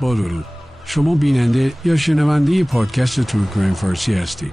با درود. شما بیننده یا شنونده پادکست True Crime فارسی هستید.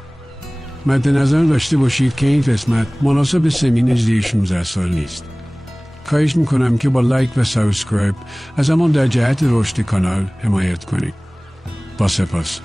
مد نظر داشته باشید که این قسمت مناسب سمین زیر 16 سال نیست. خواهش می‌کنم که با like و subscribe از ما در جهت رشد کانال حمایت کنید. با سپاس.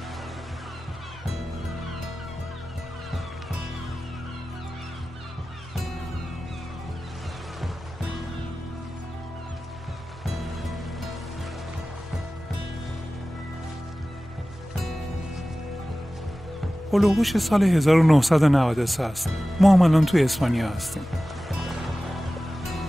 هلوهوش سال 1993 است. ما هم الان تو اسپانیا هستیم.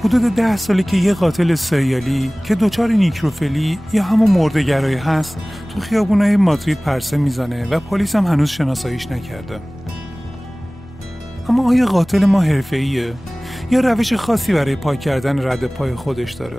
حدود ده سالی که یه قاتل سریالی که دچار نیکروفلی یا همون مردگرایی هست تو خیابونای مادرید پرسه می‌زنه و پلیس هم هنوز شناساییش نکرده. اما آیا قاتل ما حرفه‌ایه؟ یا روش خاصی برای پاک کردن رد پای خودش داره؟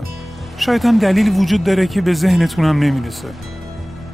شاید هم دلیل وجود داره که به ذهنتونم نمی‌رسه.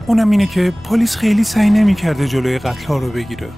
اونم اینه که پلیس خیلی سعی نمی‌کرده جلوی قتل ها رو بگیره.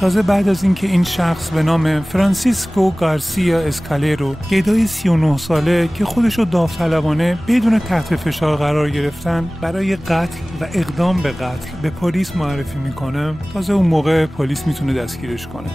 تازه بعد از اینکه این شخص به نام فرانسیسکو گارسیا اسکالرو گدای 39 ساله که خودش رو داوطلبانه بدون تحت فشار قرار گرفتن برای قتل و اقدام به قتل به پلیس معرفی می‌کنه تازه اون موقع پلیس می‌تونه دستگیرش کنه.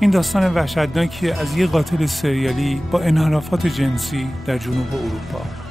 این داستان وحشتناکی از یه قاتل سریالی با انحرافات جنسی در جنوب اروپا.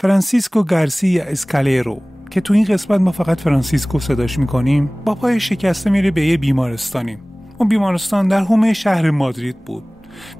فرانسیسکو گارسیا اسکالرو که تو این قسمت ما فقط فرانسیسکو صداش می‌کنیم با پای شکسته میره به یه بیمارستانی اون بیمارستان در حومه شهر مادرید بود.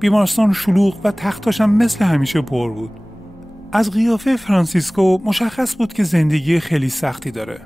بیمارستان شلوغ و تختاش هم مثل همیشه پر بود. از قیافه فرانسیسکو مشخص بود که زندگی خیلی سختی داره.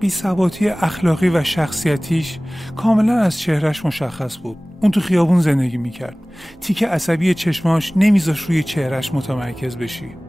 بیثباتی اخلاقی و شخصیتیش کاملا از چهرش مشخص بود. اون تو خیابون زندگی می‌کرد. تیک عصبی چشماش نمیذاش روی چهرش متمرکز بشی.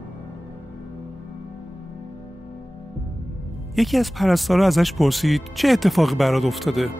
یکی از پرستارا ازش پرسید چه اتفاقی برات افتاده؟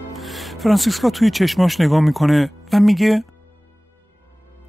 فرانسیسکا توی چشماش نگاه می‌کنه و میگه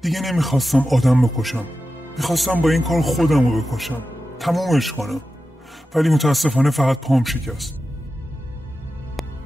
دیگه نمی‌خواستم آدم بکشم. می‌خواستم با این کار خودم رو بکشم. تمومش کنم. ولی متاسفانه فقط پام شکست.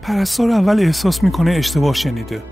پرستار اول احساس می‌کنه اشتباه شنیده.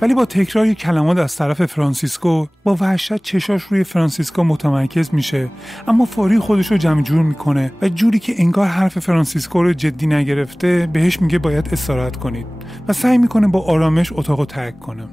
ولی با تکرار کلمات از طرف فرانسیسکو با وحشت چشاش روی فرانسیسکو متمرکز میشه. اما فوری خودش رو جمع جور می‌کنه و جوری که انگار حرف فرانسیسکو رو جدی نگرفته بهش میگه باید استراحت کنید و سعی می‌کنه با آرامش اتاق ترک کنه.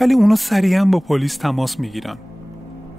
ولی اونا سریعا با پلیس تماس می‌گیرن.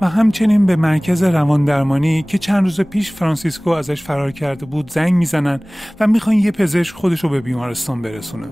و همچنین به مرکز روان درمانی که چند روز پیش فرانسیسکو ازش فرار کرده بود زنگ می‌زنن و می‌خوان یه پزشک خودش رو به بیمارستان برسونه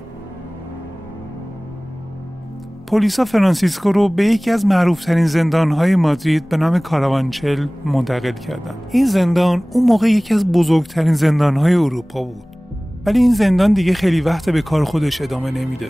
پلیسا فرانسیسکو رو به یکی از معروفترین زندانهای مادرید به نام کاراوانچل منتقل کردن. این زندان اون موقع یکی از بزرگترین زندانهای اروپا بود. ولی این زندان دیگه خیلی وقت به کار خودش ادامه نمیده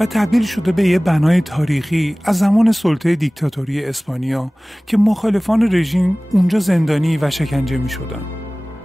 و تبدیل شده به یه بنای تاریخی از زمان سلطه دیکتاتوری اسپانیا که مخالفان رژیم اونجا زندانی و شکنجه می شدن.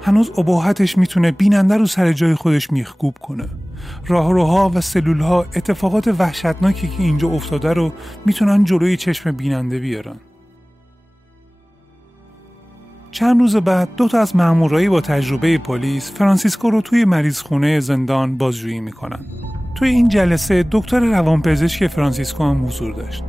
هنوز اباحتش می‌تونه بیننده رو سر جای خودش میخکوب کنه. راهروها و سلولها اتفاقات وحشتناکی که اینجا افتاده رو می‌تونن جلوی چشم بیننده بیارن. چند روز بعد دو تا از مامورای با تجربه پلیس فرانسیسکو رو توی مریض خونه زندان بازجویی می‌کنن. توی این جلسه دکتر روانپزشک فرانسیسکو هم حضور داشت.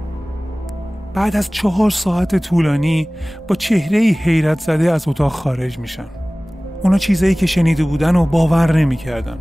بعد از چهار ساعت طولانی با چهره حیرت زده از اتاق خارج میشن. اونا چیزایی که شنیده بودن رو باور نمی‌کردن.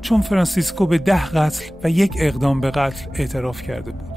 چون فرانسیسکو به ده قتل و یک اقدام به قتل اعتراف کرده بود.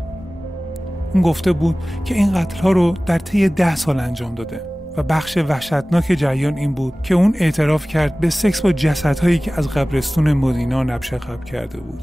اون گفته بود که این قتل ها رو در طی ده سال انجام داده و بخش وحشتناک جریان این بود که اون اعتراف کرد به سکس با جسدهایی که از قبرستون المودینا نبش قبر کرده بود.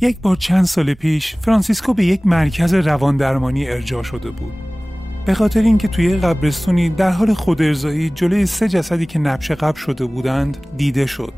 یک بار چند سال پیش فرانسیسکو به یک مرکز روان درمانی ارجاع شده بود. به خاطر اینکه توی قبرستونی در حال خودارضایی جلوی سه جسدی که نبش قبر شده بودند دیده شد.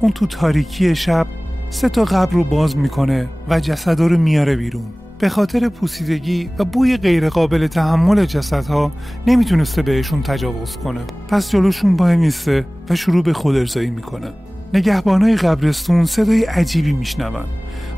اون تو تاریکی شب سه تا قبر رو باز می‌کنه و جسدا رو میاره بیرون. به خاطر پوسیدگی و بوی غیرقابل تحمل جسدها نمی‌تونسته بهشون تجاوز کنه. پس جلوشون وای میسته و شروع به خودارضایی می‌کنه. نگهبانای قبرستون صدای عجیبی میشنون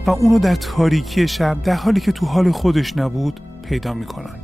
و اونو در تاریکی شب در حالی که تو حال خودش نبود پیدا می‌کنن.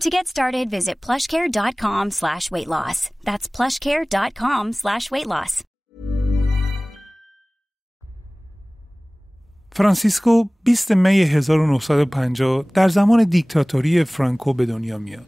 To get started, visit plushcare.com slash weight loss. That's plushcare.com slash weight loss. فرانسیسکو 20 می 1950 در زمان دیکتاتوری فرانکو به دنیا میاد.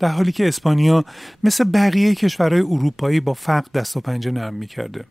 در حالی که اسپانیا مثل بقیه کشورهای اروپایی با فقر دست و پنجه نرم می‌کرده.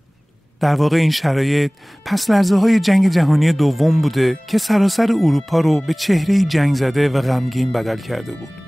در واقع این شرایط پس لرزه های جنگ جهانی دوم بوده که سراسر اروپا رو به چهره جنگ زده و غمگین بدل کرده بود.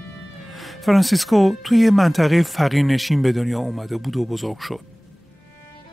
فرانسیسکو توی منطقه فقیر نشین به دنیا اومده بود و بزرگ شد.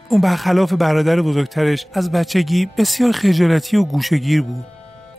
اون برخلاف برادر بزرگترش از بچگی بسیار خجالتی و گوشه گیر بود.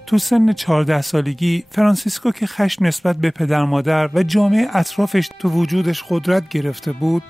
تو سن 14 سالگی فرانسیسکو که خشم نسبت به پدر مادر و جامعه اطرافش تو وجودش قدرت گرفته بود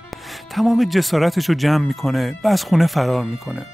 تمام جسارتش رو جمع می‌کنه و از خونه فرار می‌کنه.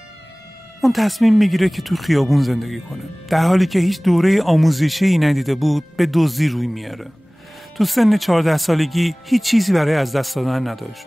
اون تصمیم می‌گیره که تو خیابون زندگی کنه در حالی که هیچ دوره آموزشی ندیده بود به دزدی روی میاره. تو سن 14 سالگی هیچ چیزی برای از دست دادن نداشت.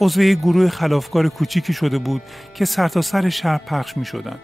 عضو یک گروه خلافکار کوچیکی شده بود که سرتاسر سر شهر پخش می شدن.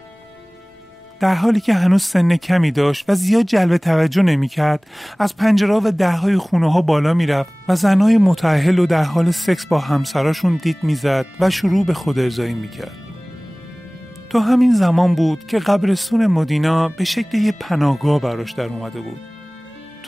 در حالی که هنوز سن کمی داشت و زیاد جلب توجه نمی کرد از پنجره و دههای خونه ها بالا می رفت و زنهای متعهل و در حال سکس با همسراشون دید می‌زد و شروع به خود ارزایی می کرد. تو همین زمان بود که قبرستون مدینا به شکل یه پناهگاه براش در اومده بود.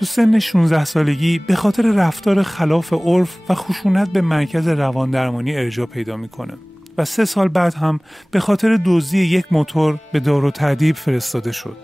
تو سن 16 سالگی به خاطر رفتار خلاف عرف و خشونت به مرکز روان درمانی ارجاع پیدا می‌کنه و سه سال بعد هم به خاطر دزدی یک موتور به دار و تعدیب فرستاده شد.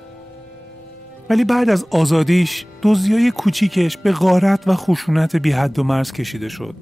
ولی بعد از آزادیش های کوچیکش به غارت و خشونت بی حد و مرز کشیده شد.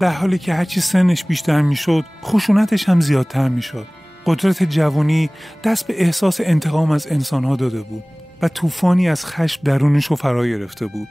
در حالی که هرچی سنش بیشتر می‌شد، خشونتش هم زیادتر می‌شد. قدرت جوانی دست به احساس انتقام از انسانها داده بود. و طوفانی از خشم درونش رو فرا گرفته بود.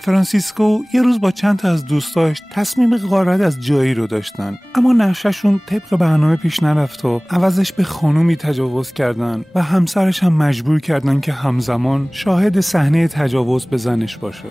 فرانسیسکو یه روز با چند تا از دوستاش تصمیم غارت از جایی رو داشتن. اما نقششون طبق برنامه پیش نرفت و عوضش به خانومی تجاوز کردن و همسرش هم مجبور کردن که همزمان شاهد صحنه تجاوز به زنش باشه.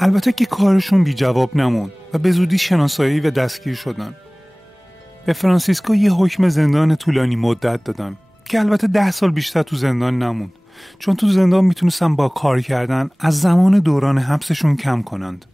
البته که کارشون بی جواب نموند و به زودی شناسایی و دستگیر شدن. به فرانسیسکو یه حکم زندان طولانی مدت دادن که البته ده سال بیشتر تو زندان نموند. چون تو زندان می‌تونستن با کار کردن از زمان دوران حبسشون کم کنند.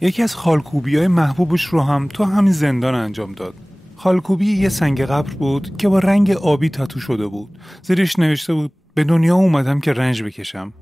یکی از خالکوبی های محبوبش رو هم تو همین زندان انجام داد. خالکوبی یه سنگ قبر بود که با رنگ آبی تاتو شده بود. زیرش نوشته بود به دنیا اومدم که رنج بکشم.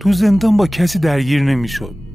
تو زندان با کسی درگیر نمی‌شد.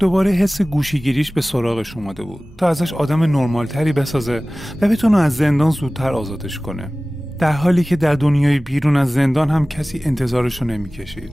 دوباره حس گوشیگیریش به سراغش اومده بود تا ازش آدم نرمالتری بسازه و بتونه از زندان زودتر آزادش کنه. در حالی که در دنیای بیرون از زندان هم کسی انتظارشو نمی‌کشید.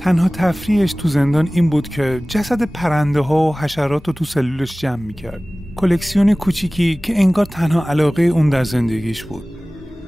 تنها تفریحش تو زندان این بود که جسد پرنده ها و حشرات رو تو سلولش جمع می‌کرد. کلکسیون کوچیکی که انگار تنها علاقه اون در زندگیش بود.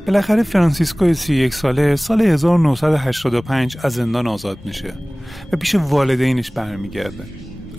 بالاخره فرانسیسکو 31 ساله سال 1985 از زندان آزاد میشه و پیش والدینش برمیگرده.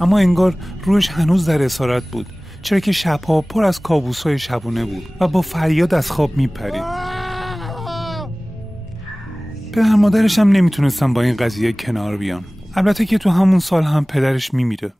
اما انگار روش هنوز در اسارت بود. چرا که شبها پر از های شبونه بود و با فریاد از خواب میپرید. پدر مادرش هم نمی‌تونستن با این قضیه کنار بیان البته که تو همون سال هم پدرش میمیره.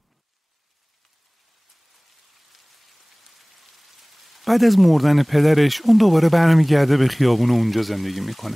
بعد از مردن پدرش اون دوباره برمیگرده به خیابون اونجا زندگی می‌کنه.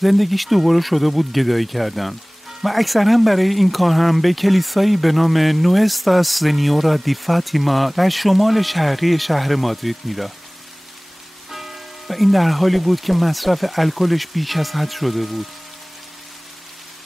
زندگیش دوباره شده بود گدایی کردن. و اکثرا برای این کار هم به کلیسایی به نام نوستاس زنیورا دی فاتیما در شمال شرقی شهر مادرید میره و این در حالی بود که مصرف الکلش بیش از حد شده بود.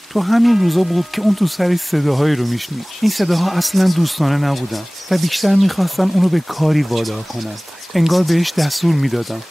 تو همین روزا بود که اون تو سری صداهایی رو میشنید. این صداها اصلا دوستانه نبودن و بیشتر می‌خواستن اونو به کاری وادار کنن. انگار بهش دستور می‌دادن.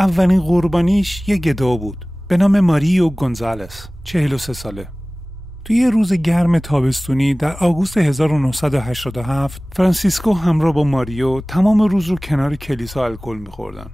اولین قربانیش یه گدا بود به نام ماریو گونزالس 43 ساله توی یه روز گرم تابستونی در آگوست 1987 فرانسیسکو همراه با ماریو تمام روز رو کنار کلیسا الکل میخوردن.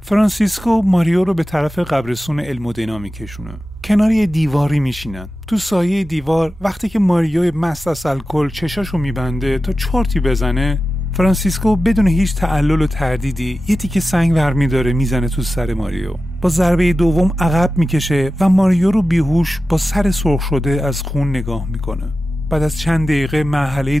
فرانسیسکو ماریو رو به طرف قبرستون المودینا میکشونه. کنار یه دیواری میشینن. تو سایه دیوار وقتی که ماریو مست از الکل چشاشو میبنده تا چرتی بزنه فرانسیسکو بدون هیچ تعلل و تردیدی یه تیکه سنگ ور میداره می‌زنه تو سر ماریو. با ضربه دوم عقب می‌کشه و ماریو رو بیهوش با سر سرخ شده از خون نگاه می‌کنه. بعد از چند دقیقه مرحله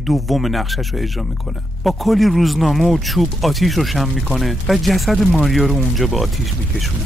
دوم نقشش رو اجرا می‌کنه. با کلی روزنامه و چوب آتیش روشن می‌کنه و جسد ماریو رو اونجا به آتیش میکشونه.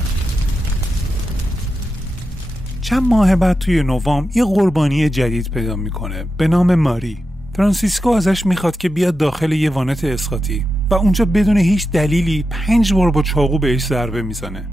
چند ماه بعد توی نوام یه قربانی جدید پیدا می‌کنه به نام ماری. فرانسیسکو ازش می‌خواد که بیاد داخل یه وانت اسقاطی و اونجا بدون هیچ دلیلی پنج بار با چاقو بهش ضربه می‌زنه.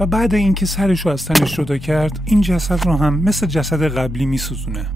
و بعد اینکه سرش رو از تنش جدا کرد این جسد رو هم مثل جسد قبلی میسوزونه.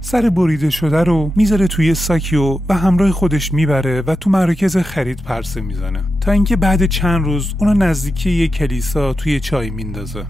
سر بریده شده رو می‌ذاره توی ساکیو و همراه خودش می‌بره و تو مراکز خرید پرسه می‌زنه. تا اینکه بعد چند روز اونو نزدیکی یه کلیسا توی چای میندازه.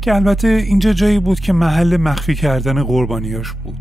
که البته اینجا جایی بود که محل مخفی کردن قربانیاش بود.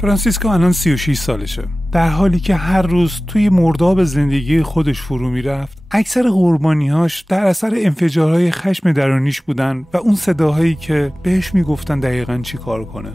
فرانسیسکو الان 36 سالشه. در حالی که هر روز توی مرداب زندگی خودش فرو می‌رفت اکثر قربانیهاش در اثر انفجارهای خشم درونیش بودن و اون صداهایی که بهش می‌گفتن دقیقا چی کار کنه.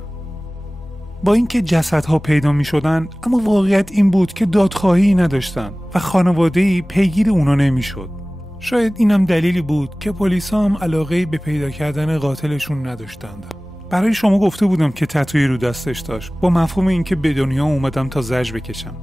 با اینکه جسدها پیدا می شدن اما واقعیت این بود که دادخواهی نداشتن و خانواده پیگیر اونا نمی‌شد. شاید اینم دلیلی بود که پلیس هم علاقه به پیدا کردن قاتلشون نداشتند. برای شما گفته بودم که تتوی رو دستش داشت با مفهوم اینکه به دنیا اومدم تا زج بکشم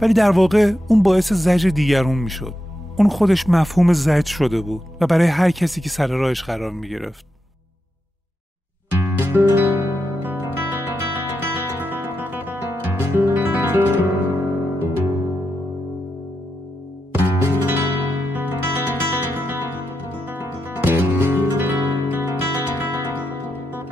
ولی در واقع اون باعث زج دیگرون می‌شد اون خودش مفهوم زج شده بود و برای هر کسی که سر راهش قرار می گرفت.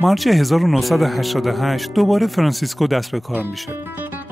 مارچ 1988 دوباره فرانسیسکو دست به کار میشه.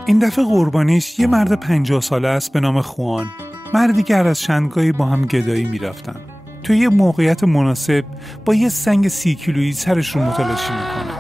این دفعه قربانیش یه مرد 50 ساله است به نام خوان. مردی که از چندگاهی با هم گدایی می‌رفتن. توی یه موقعیت مناسب با یه سنگ سی کیلویی سرش رو متلاشی می‌کنه.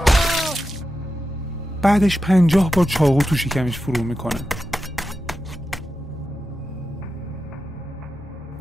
بعدش پنجاه بار چاقو تو شکمش فرو می‌کنه.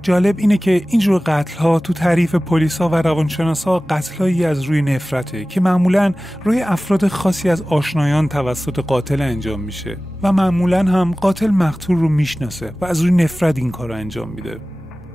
جالب اینه که اینجور قتل ها تو تعریف پلیسا و روانشناسا قتلهایی از روی نفرته که معمولا روی افراد خاصی از آشنایان توسط قاتل انجام میشه و معمولا هم قاتل مقتول رو می‌شناسه و از روی نفرت این کار رو انجام میده.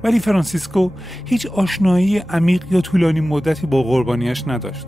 ولی فرانسیسکو هیچ آشنایی عمیق یا طولانی مدتی با قربانیش نداشت.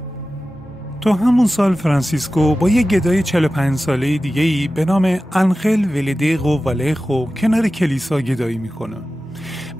تو همون سال فرانسیسکو با یه گدای 45 ساله دیگه ای به نام انخل ولدیقو والخو کنار کلیسا گدایی می‌کنه.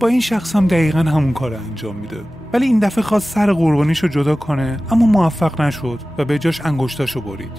با این شخص هم دقیقا همون کار انجام میده. ولی این دفعه خواست سر قربانیش رو جدا کنه اما موفق نشد و به جاش انگشتاشو برید.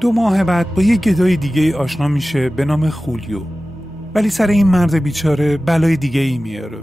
دو ماه بعد با یه گدای دیگه آشنا میشه به نام خولیو. ولی سر این مرد بیچاره بلای دیگه ای میاره.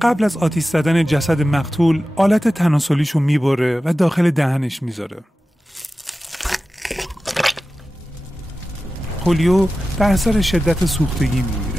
قبل از آتیش زدن جسد مقتول آلت تناسلیشو می‌بره و داخل دهنش می‌ذاره. خولیو در اثر شدت سوختگی میمیره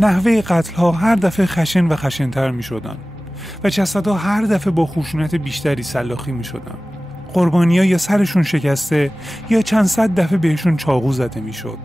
نحوه قتل ها هر دفعه خشن و خشنتر می شدن و جسدها هر دفعه با خشونت بیشتری سلاخی می شدن. قربانی ها یا سرشون شکسته یا چند صد دفعه بهشون چاقو زده می شد.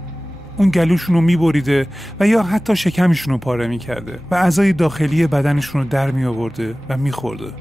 اون گلوشون رو می بریده و یا حتی شکمشون رو پاره می کرده و اعضای داخلی بدنشون رو در می آورده و می خورده.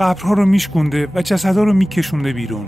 قبرها رو میشکونده و جسدها رو میکشونده بیرون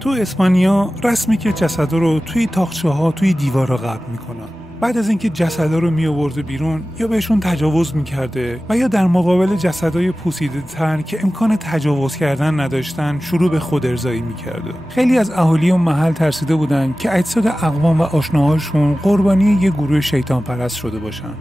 تو اسپانیا رسمی که جسدها رو توی تاخچه ها توی دیوارا قبل می‌کنن بعد از اینکه جسدا رو می آورده بیرون یا بهشون تجاوز می‌کرده و یا در مقابل جسدای پوسیده تر که امکان تجاوز کردن نداشتن شروع به خود ارزایی می‌کرده خیلی از اهالی اون محل ترسیده بودن که اجساد اقوام و آشناهاشون قربانی یه گروه شیطان پرست شده باشن.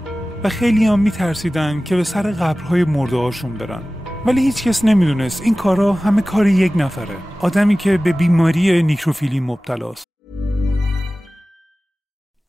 و خیلی هم میترسیدن که به سر قبرهای مرده هاشون برن. ولی هیچ کس نمی‌دونست این کارا همه کار یک نفره. آدمی که به بیماری نیکروفیلی مبتلاست.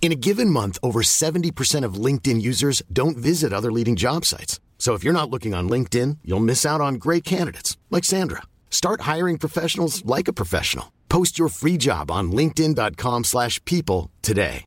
In a given month, over 70% of LinkedIn users don't visit other leading job sites. So if you're not looking on LinkedIn, you'll miss out on great candidates like Sandra. Start hiring professionals like a professional. Post your free job on linkedin.com/people slash people today.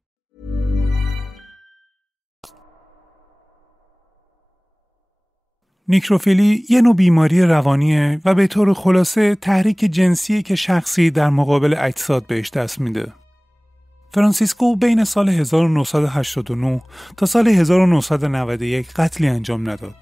نیکروفیلی یه نوع بیماری روانیه و به طور خلاصه تحریک جنسی که شخصی در مقابل اجساد بهش دست میده. فرانسیسکو بین سال 1989 تا سال 1991 قتلی انجام نداد.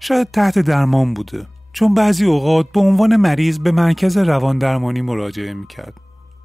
شاید تحت درمان بوده چون بعضی اوقات به عنوان مریض به مرکز روان درمانی مراجعه می‌کرد.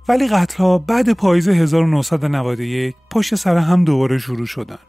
ولی قتلها بعد پاییز 1991 پشت سر هم دوباره شروع شدن.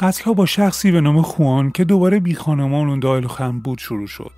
قتلها با شخصی به نام خوان که دوباره بی خانمان و دائم الخمر بود شروع شد.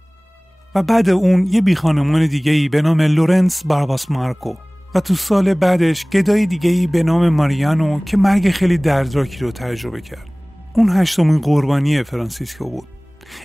و بعد اون یه بی خانمان دیگه ای به نام لورنس بارباس مارکو و تو سال بعدش گدای دیگه ای به نام ماریانو که مرگ خیلی دردناکی رو تجربه کرد. اون هشتمین قربانی فرانسیسکو بود.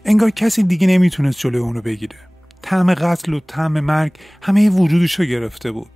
انگار کسی دیگه نمی‌تونست جلوی اونو بگیره. طعم قتل و طعم مرگ همه وجودش رو گرفته بود.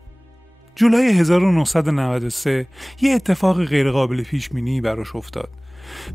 جولای 1993 یه اتفاق غیرقابل پیش بینی براش افتاد.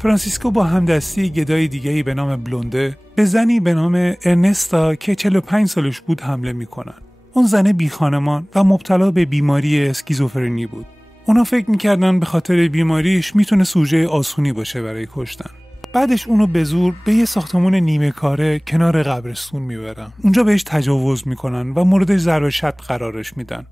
فرانسیسکو با همدستی گدای دیگهی به نام بلونده به زنی به نام ارنستا که 45 سالش بود حمله می‌کنن. اون زن بی خانمان و مبتلا به بیماری اسکیزوفرنی بود. اونا فکر می‌کردن به خاطر بیماریش می‌تونه سوژه آسونی باشه برای کشتن. بعدش اونو به زور به یه ساختمون نیمه کاره کنار قبرستون می‌برن. اونجا بهش تجاوز می‌کنن و مورد ضرب شد قرارش میدن.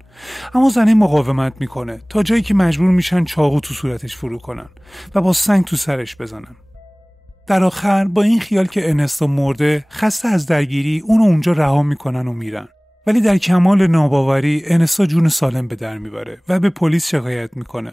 اما زنه مقاومت می‌کنه تا جایی که مجبور میشن چاقو تو صورتش فرو کنن و با سنگ تو سرش بزنن. در آخر با این خیال که انستا مرده خسته از درگیری اونو اونجا رها می‌کنن و میرن. ولی در کمال ناباوری انستا جون سالم به در می‌بره و به پلیس شکایت می‌کنه.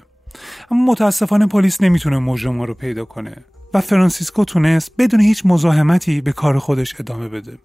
اما متاسفانه پلیس نمی‌تونه مجرم رو پیدا کنه و فرانسیسکو تونست بدون هیچ مزاحمتی به کار خودش ادامه بده.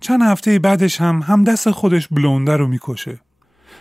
چند هفته بعدش هم همدست خودش بلونده رو می‌کشه.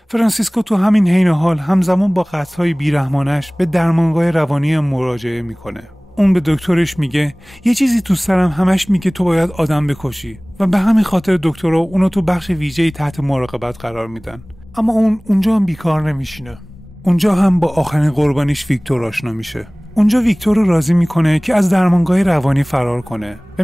فرانسیسکو تو همین حین حال همزمان با قطعهای بیرحمانش به درمانگاه روانی مراجعه می‌کنه. اون به دکترش میگه یه چیزی تو سرم همش میگه تو باید آدم بکشی و به همین خاطر دکترها اونو تو بخش ویژه‌ای تحت مراقبت قرار میدن. اما اون اونجا هم بیکار نمیشینه. اونجا هم با آخرین قربانیش ویکتور آشنا میشه. اونجا ویکتور رو راضی می‌کنه که از درمانگاه روانی فرار کنه و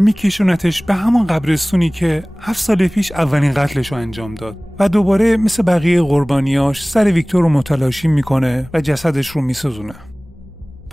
میکشونتش به همان قبرستونی که هفت سال پیش اولین قتلش رو انجام داد و دوباره مثل بقیه قربانیاش سر ویکتور رو متلاشی می‌کنه و جسدش رو میسوزونه.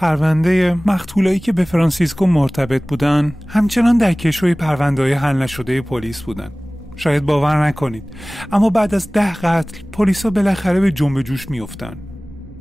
پرونده مقتولایی که به فرانسیسکو مرتبط بودن همچنان در کشوی پرونده حل نشده پلیس بودن. شاید باور نکنید اما بعد از ده قتل پلیسا بالاخره به جنب جوش میافتن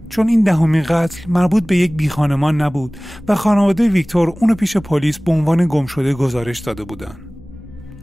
چون این دهمین قتل مربوط به یک بیخانمان نبود و خانواده ویکتور اونو پیش پلیس به عنوان گم شده گزارش داده بودن.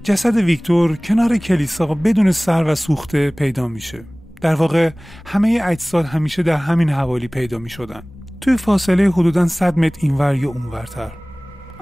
جسد ویکتور کنار کلیسا بدون سر و سوخته پیدا میشه. در واقع همه اجساد همیشه در همین حوالی پیدا می شدن. توی فاصله حدودا 100 متر اینور یا اونورتر.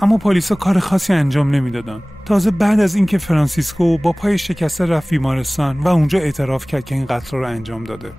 اما پلیسا کار خاصی انجام نمی‌دادن. تازه بعد از اینکه فرانسیسکو با پای شکسته رفت بیمارستان و اونجا اعتراف کرد که این قتل رو انجام داده.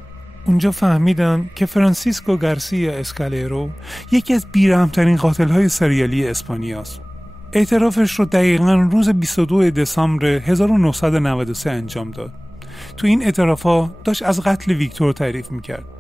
اونجا فهمیدن که فرانسیسکو گارسیا اسکالرو یکی از بیرحمترین قاتل های سریالی اسپانیاست. اعترافش رو دقیقا روز 22 دسامبر 1993 انجام داد. تو این اعترافا داشت از قتل ویکتور تعریف می‌کرد.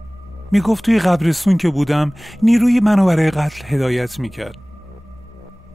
می‌گفت توی قبرستون که بودم نیروی منو برای قتل هدایت می‌کرد.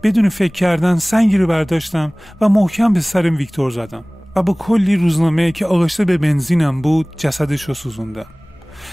بدون فکر کردن سنگی رو برداشتم و محکم به سر ویکتور زدم و با کلی روزنامه که آغشته به بنزینم بود جسدش رو سوزوندم.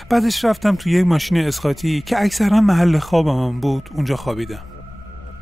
بعدش رفتم توی یک ماشین اسقاطی که اکثرا محل خوابم بود اونجا خوابیدم.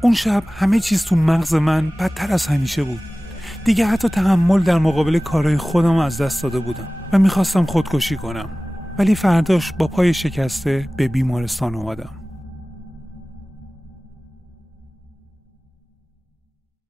اون شب همه چیز تو مغز من بدتر از همیشه بود. دیگه حتی تحمل در مقابل کارهای خودم از دست داده بودم و می‌خواستم خودکشی کنم ولی فرداش با پای شکسته به بیمارستان اومدم.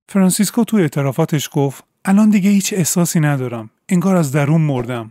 فرانسیسکو تو اعترافاتش گفت الان دیگه هیچ احساسی ندارم انگار از درون مردم.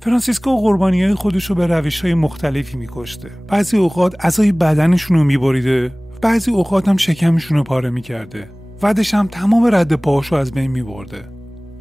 فرانسیسکو قربانی های خودش رو به روش های مختلفی میکشته. بعضی اوقات اعضای بدنشون رو میبریده بعضی اوقات هم شکمشون رو پاره می‌کرده. بعدش هم تمام رد پاهاشو از بین میبرده.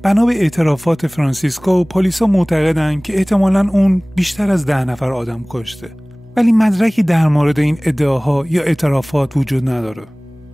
بنا به اعترافات فرانسیسکو پلیسا معتقدن که احتمالا اون بیشتر از ده نفر آدم کشته. ولی مدرکی در مورد این ادعاها یا اعترافات وجود نداره.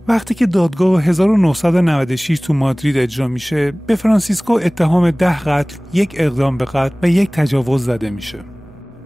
وقتی که دادگاه 1996 تو مادرید اجرا میشه به فرانسیسکو اتهام ده قتل یک اقدام به قتل و یک تجاوز زده میشه.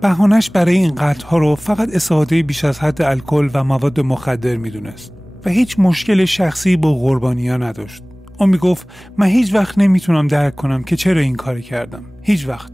بهانش برای این قتل ها رو فقط استفاده بیش از حد الکل و مواد مخدر می‌دونست و هیچ مشکل شخصی با قربانیا نداشت. اون می‌گفت من هیچ وقت نمی‌تونم درک کنم که چرا این کاری کردم. هیچ وقت.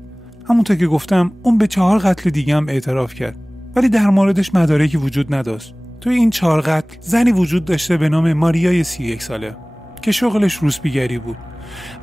همونطور که گفتم اون به چهار قتل دیگه هم اعتراف کرد. ولی در موردش مدارکی وجود نداشت. توی این چهار قتل زنی وجود داشته به نام ماریای سی یک ساله که شغلش روسپیگری بود.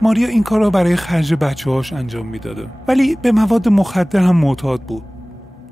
ماریا این کار را برای خرج بچه هاش انجام می‌داده. ولی به مواد مخدر هم معتاد بود.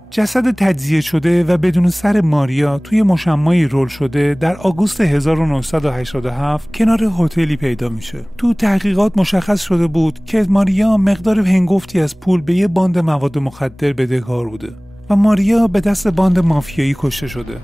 جسد تجزیه شده و بدون سر ماریا توی مشمایی رول شده در آگوست 1987 کنار هتلی پیدا میشه. تو تحقیقات مشخص شده بود که ماریا مقدار هنگفتی از پول به یه باند مواد مخدر بدهکار بوده و ماریا به دست باند مافیایی کشته شده.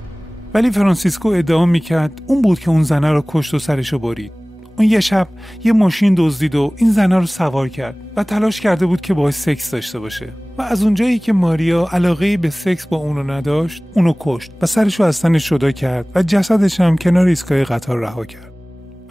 ولی فرانسیسکو ادعا می‌کرد اون بود که اون زنه رو کشت و سرشو برید. اون یه شب یه ماشین دزدید و این زنه رو سوار کرد و تلاش کرده بود که باش سکس داشته باشه. و از اونجایی که ماریا علاقه به سکس با اونو نداشت اونو کشت و سرش رو از تنش جدا کرد و جسدش هم کنار ایستگاه قطار رها کرد.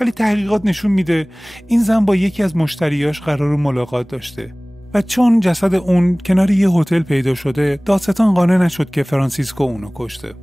ولی تحقیقات نشون میده این زن با یکی از مشتریاش قرار ملاقات داشته و چون جسد اون کنار یه هتل پیدا شده دادستان قانع نشد که فرانسیسکو اونو کشته.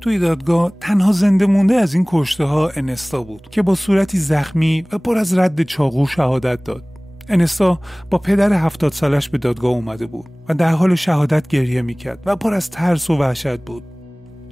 توی دادگاه تنها زنده مونده از این کشته ها انستا بود که با صورتی زخمی و پر از رد چاقو شهادت داد. انستا با پدر هفتاد سالش به دادگاه اومده بود و در حال شهادت گریه می‌کرد و پر از ترس و وحشت بود.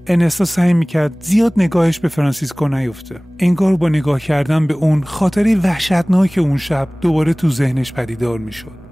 انستا سعی می‌کرد زیاد نگاهش به فرانسیسکو نیفته. انگار با نگاه کردن به اون خاطره‌ی وحشتناک اون شب دوباره تو ذهنش پدیدار می‌شد.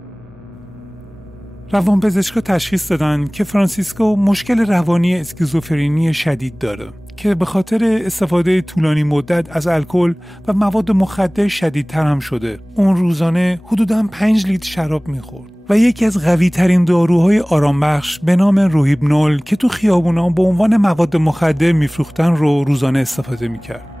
روانپزشکا تشخیص دادن که فرانسیسکو مشکل روانی اسکیزوفرینی شدید داره که به خاطر استفاده طولانی مدت از الکل و مواد مخدر شدیدتر هم شده. اون روزانه حدودا 5 لیتر شراب می‌خورد و یکی از قوی ترین داروهای آرامبخش به نام روهیبنول که تو خیابونا به عنوان مواد مخدر میفروختن رو روزانه استفاده می‌کرد.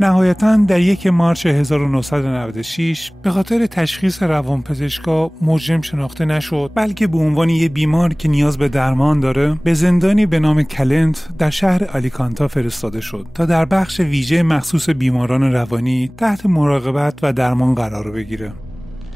نهایتا در یک مارچ 1996 به خاطر تشخیص روانپزشکا مجرم شناخته نشد بلکه به عنوان یک بیمار که نیاز به درمان داره به زندانی به نام کلنت در شهر آلیکانتا فرستاده شد تا در بخش ویژه مخصوص بیماران روانی تحت مراقبت و درمان قرار بگیره.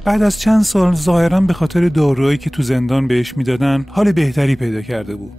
بعد از چند سال ظاهرا به خاطر داروهایی که تو زندان بهش می‌دادن حال بهتری پیدا کرده بود.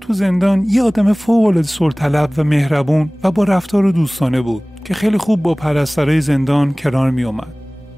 تو زندان یه آدم فوق‌العاده صلح‌طلب و مهربون و با رفتار و دوستانه بود. که خیلی خوب با پرستارای زندان کنار می اومد.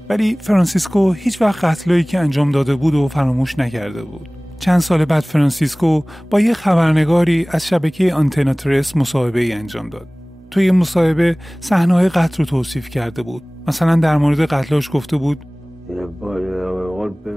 ولی فرانسیسکو هیچ وقت قتلایی که انجام داده بود و فراموش نکرده بود. چند سال بعد فرانسیسکو با یه خبرنگاری از شبکه آنتناترس مصاحبه ای انجام داد. توی مصاحبه صحنه‌های قتل رو توصیف کرده بود. مثلا در مورد قتلاش گفته بود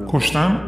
کشتم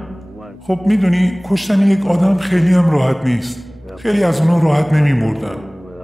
خب می‌دونی کشتن یک آدم خیلی هم راحت نیست خیلی از اونا راحت نمیمردن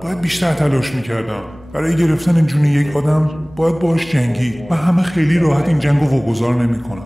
باید بیشتر تلاش می‌کردم برای گرفتن جون یک آدم باید باش بجنگی و همه خیلی راحت این جنگ رو واگذار نمی‌کنن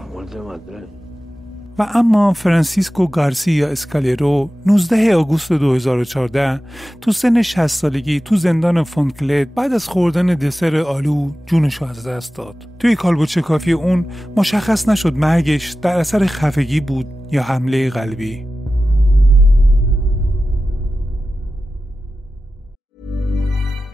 و اما فرانسیسکو گارسیا اسکالرو 19 آگوست 2014 تو سن 60 سالگی تو زندان فونکلت بعد از خوردن دسر آلو جونشو از دست داد. توی کالبدشکافی اون مشخص نشد مرگش در اثر خفگی بود یا حمله قلبی.